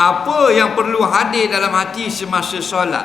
apa yang perlu hadir dalam hati semasa solat?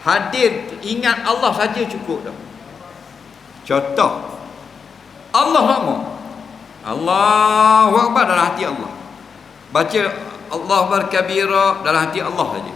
Hadir ingat Allah saja cukup dah. Contoh Allah nama Allahu Akbar dalam hati Allah. Baca Allah berkabira dalam hati Allah saja.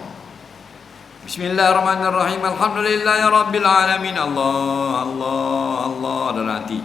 Bismillahirrahmanirrahim. Alhamdulillahirabbil alamin. Allah Allah Allah dalam hati.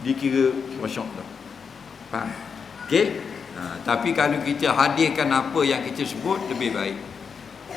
Dikira masyaallah dah. Faham? Okey ha, tapi kalau kita hadirkan apa yang kita sebut lebih baik.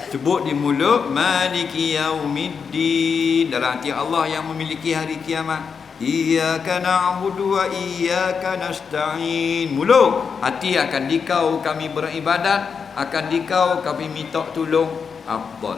Sebut di mulut maliki yaumiddin. Dalam hati Allah yang memiliki hari kiamat. Iyyaka na'budu wa iyyaka nasta'in. Mulut hati akan dikau kami beribadat akan dikau kami minta tolong. Afdal.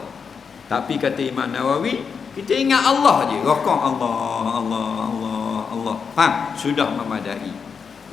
Tapi kata Imam Nawawi kita ingat Allah je. Rokok Allah Allah Allah Allah. Faham? Sudah memadai.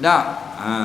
Dah ha.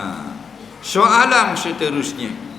Soalan seterusnya